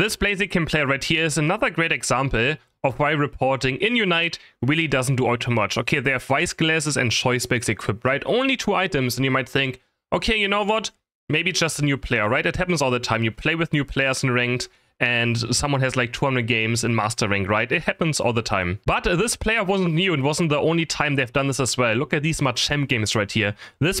This Blaziken player right here is another great example of why reporting in Unite really doesn't do all too much. Okay, they have Wise Glasses and Choice Specs equipped, right? Only two items, and you might think, okay, you know what? Maybe just a new player, right? It happens all the time. You play with new players in ranked, and someone has like 200 games in Master Rank, right? It happens all the time. But this player wasn't new and wasn't the only time they've done this as well. Look at these Machamp games right here. This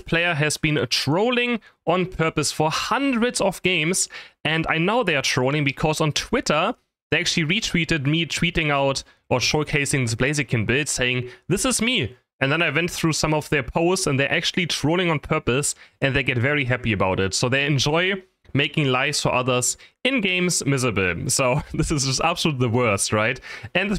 player has been trolling on purpose for hundreds of games, and I know they are trolling because on Twitter, they actually retweeted me tweeting out or showcasing this Blaziken build saying, this is me. And then I went through some of their posts and they're actually trolling on purpose and they get very happy about it. So they enjoy making lives for others in games miserable. So this is just absolutely the worst, right? And this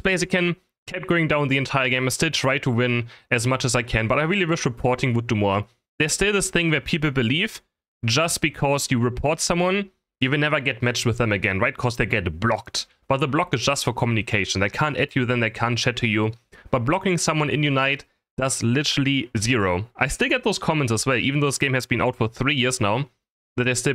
Blaziken kept going down the entire game. I still try to win as much as I can, but I really wish reporting would do more. There's still this thing where people believe just because you report someone, you will never get matched with them again, right? Because they get blocked. But the block is just for communication. They can't add you, then they can't chat to you. But blocking someone in Unite does literally zero. I still get those comments as well, even though this game has been out for three years now, that there's still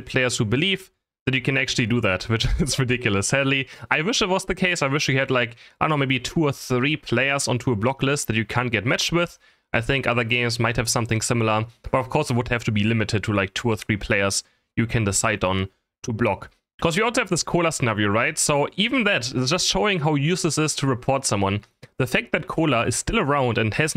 players who believe that you can actually do that, which is ridiculous. Sadly, I wish it was the case. I wish you had like, I don't know, maybe two or three players onto a block list that you can't get matched with. I think other games might have something similar, but of course it would have to be limited to like two or three players you can decide on to block. Because we also have this Cola scenario, right? So even that is just showing how useless it is to report someone. The fact that Cola is still around and has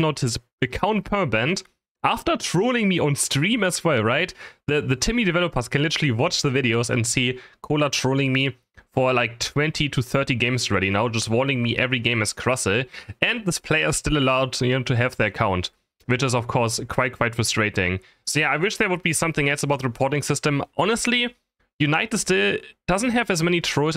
not his account permabanned after trolling me on stream as well, right? The, the TiMi developers can literally watch the videos and see Cola trolling me for like 20 to 30 games already now, just warning me every game as Krussel. And this player is still allowed you know, to have their account which is of course quite quite frustrating. So yeah, I wish there would be something else about the reporting system. Honestly, Unite still doesn't have as many trolls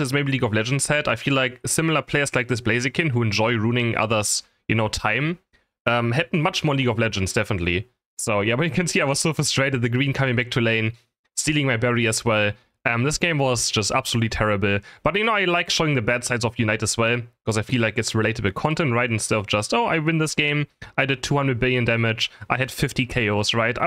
as maybe League of Legends had. I feel like similar players like this Blaziken who enjoy ruining others, you know, time, um, happen much more League of Legends, definitely. So yeah, but you can see I was so frustrated, the green coming back to lane, stealing my berry as well. Um, this game was just absolutely terrible. But you know, I like showing the bad sides of Unite as well, because I feel like it's relatable content, right? Instead of just, oh, I win this game, I did 200 billion damage, I had 50 KOs, right? I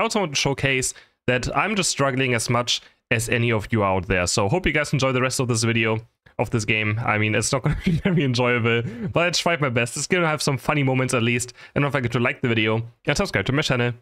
also want to showcase that I'm just struggling as much as any of you out there. So hope you guys enjoy the rest of this video of this game. I mean, it's not going to be very enjoyable, but I tried my best. It's going to have some funny moments at least. And don't forget to like the video and subscribe to my channel.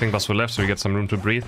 Good thing left so we get some room to breathe.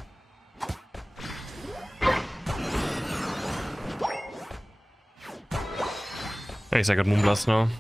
At least I got Moonblast now.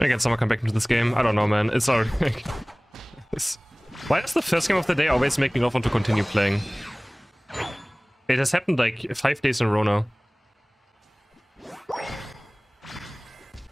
I get someone come back into this game. I don't know, man. It's already... Why does the first game of the day always make me not want to continue playing? It has happened like five days in a row now.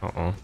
Uh-oh.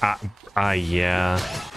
Ah, uh, yeah.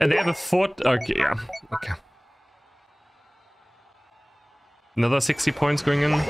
and they have a fort. Okay, yeah. Okay. Another 60 points going in.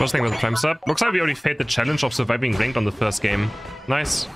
First thing with the Prime Sub. Looks like we already failed the challenge of surviving ranked on the first game. Nice.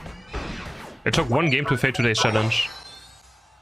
It took one game to fail today's challenge.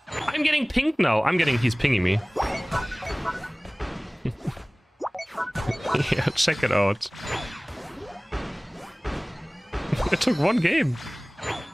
I'm getting pinged now. I'm getting... He's pinging me. yeah, check it out. it took one game.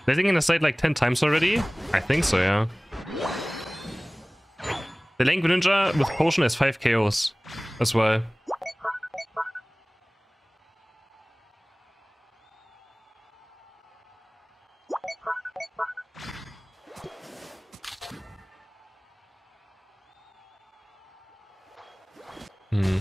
They're thinking the site like 10 times already? I think so, yeah. The Lane Ninja with Potion has 5 KOs as well. Hmm.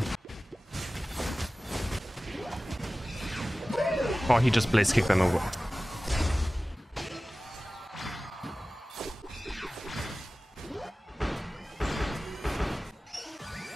Oh, he just blaze kicked them over.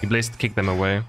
He blaze kicked them away.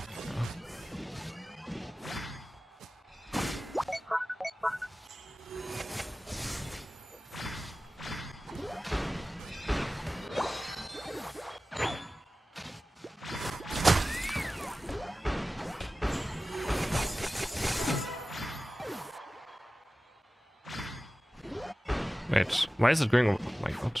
Wait, why is it going? Oh my god.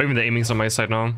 Even the aiming's on my side now.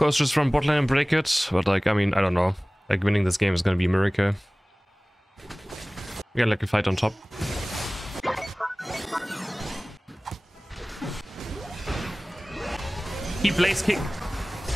Ghost just from bot lane and break it, but like, I mean, I don't know. Like, winning this game is gonna be a miracle. We got like a fight on top. He blaze kick.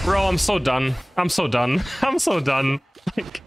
Bro, I'm so done. I'm so done. I'm so done. Like,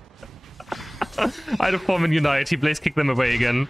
I had a form in Unite. He blaze kicked them away again.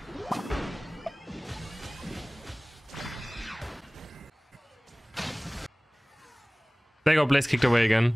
There go, Blaze kicked away again.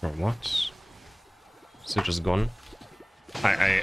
Or what? Is it just gone? I, I...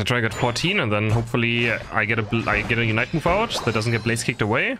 I try to get 14 and then hopefully I get a I get a Unite move out that doesn't get Blaze kicked away.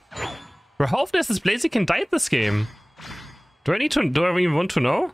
Bro, how often has this Blaziken died this game? Do I need to, do I even want to know?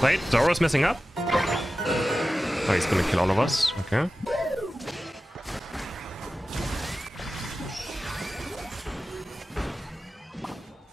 Wait, Zoro's messing up? Oh, he's gonna kill all of us. Okay.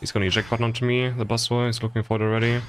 He's gonna eject button onto me, the boss boy is looking for it already.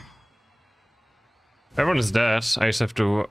Everyone is dead, I just have to...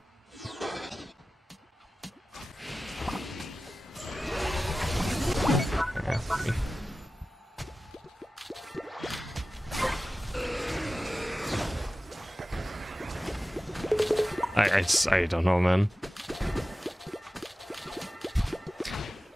I, I, I don't know, man.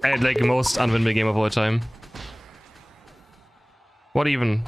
I had like most unwinnable game of all time. What even?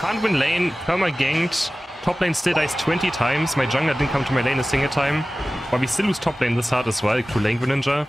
Can't win lane, perma ganked, top lane still dies 20 times, my jungler didn't come to my lane a single time, but we still lose top lane this hard as well, through lane ninja.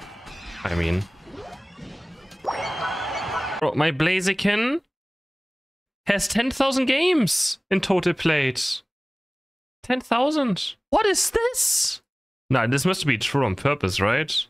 I mean... Bro, my Blaziken has 10,000 games in total played. 10,000. What is this? Nah, this must be true on purpose, right?